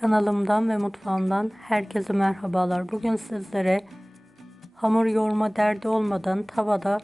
Kanalımdan ve mutfağımdan herkese merhabalar. Bugün sizlere hamur yoğurma derdi olmadan tavada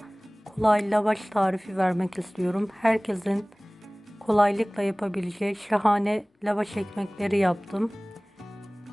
kolay lavaş tarifi vermek istiyorum. Herkesin kolaylıkla yapabileceği şahane lavaş ekmekleri yaptım.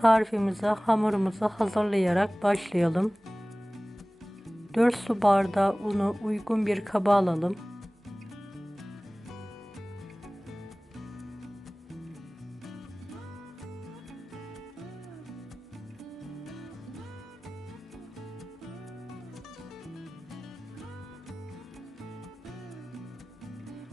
Tarifimize hamurumuzu hazırlayarak başlayalım. 4 su bardağı unu uygun bir kaba alalım.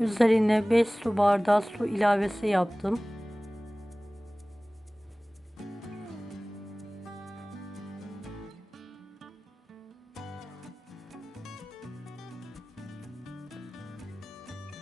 Üzerine 5 su bardağı su ilavesi yaptım.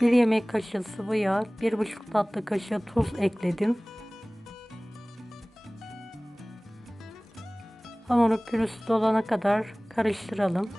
Bir yemek kaşığı sıvı yağ, bir buçuk tatlı kaşığı tuz ekledim. Hamuru pürüzsüz olana kadar karıştıralım.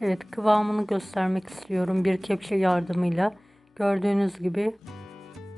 Evet kıvamını göstermek istiyorum bir kepçe yardımıyla. Gördüğünüz gibi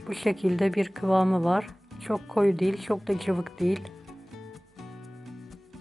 bu şekilde bir kıvamı var. Çok koyu değil, çok da cıvık değil.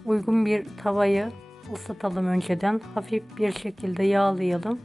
Uygun bir tavayı ısıtalım önceden. Hafif bir şekilde yağlayalım.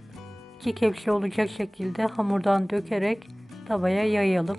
İki kepçe olacak şekilde hamurdan dökerek tavaya yayalım.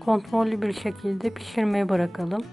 Kontrollü bir şekilde pişirmeye bırakalım.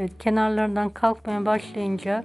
Evet kenarlarından kalkmaya başlayınca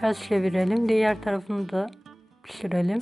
ters çevirelim. Diğer tarafını da pişirelim.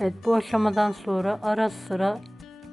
Evet bu aşamadan sonra ara sıra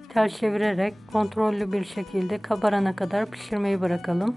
ters çevirerek kontrollü bir şekilde kabarana kadar pişirmeyi bırakalım.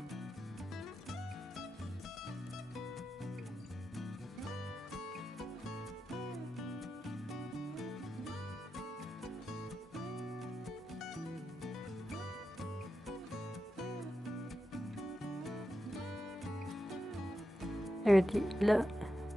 Evet la,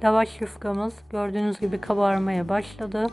lavaş yufkamız gördüğünüz gibi kabarmaya başladı.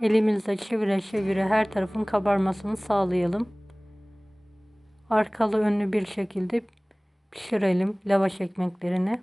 Elimizle çevire çevire her tarafın kabarmasını sağlayalım. Arkalı önlü bir şekilde pişirelim lavaş ekmeklerini.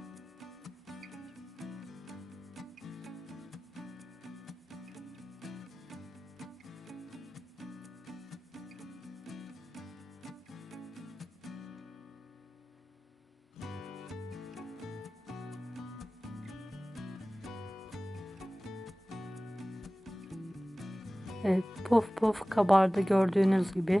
Puf puf kabardı gördüğünüz gibi.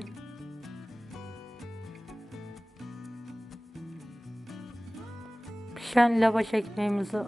Pişen lavaş ekmeğimizi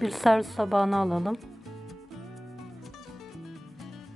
bir servis tabağına alalım.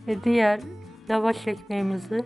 Ve diğer lavaş ekmeğimizi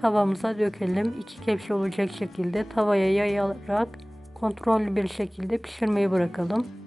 tavamıza dökelim. İki kepçe olacak şekilde tavaya yayarak kontrollü bir şekilde pişirmeyi bırakalım.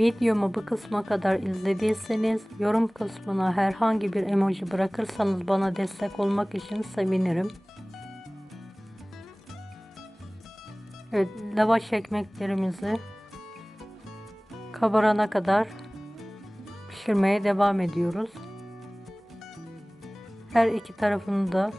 Videomu bu kısma kadar izlediyseniz yorum kısmına herhangi bir emoji bırakırsanız bana destek olmak için sevinirim. Evet, lavaş ekmeklerimizi kabarana kadar pişirmeye devam ediyoruz. Her iki tarafını da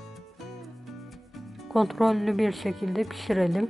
kontrollü bir şekilde pişirelim.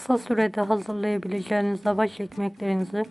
Kısa sürede hazırlayabileceğiniz lavaş ekmeklerinizi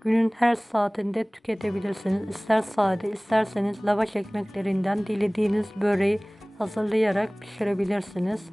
günün her saatinde tüketebilirsiniz. İster sade isterseniz lavaş ekmeklerinden dilediğiniz böreği hazırlayarak pişirebilirsiniz.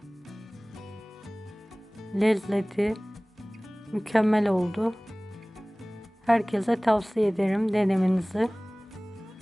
Lezzeti mükemmel oldu. Herkese tavsiye ederim denemenizi.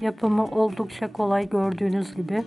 Yapımı oldukça kolay gördüğünüz gibi.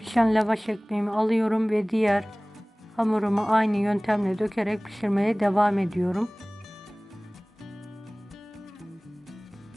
Pişen lavaş ekmeğimi alıyorum ve diğer hamurumu aynı yöntemle dökerek pişirmeye devam ediyorum.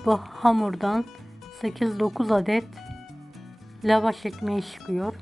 Bu hamurdan 8-9 adet lavaş ekmeği çıkıyor.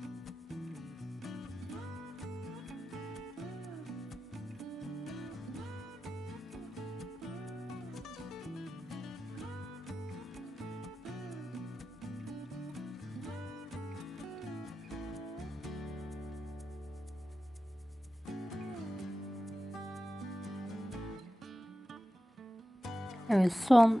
Evet son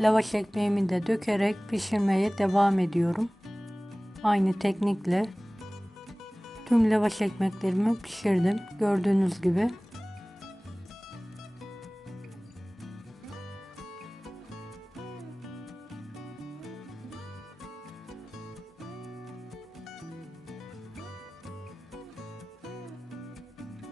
lavaş ekmeğimi de dökerek pişirmeye devam ediyorum. Aynı teknikle tüm lavaş ekmeklerimi pişirdim. Gördüğünüz gibi.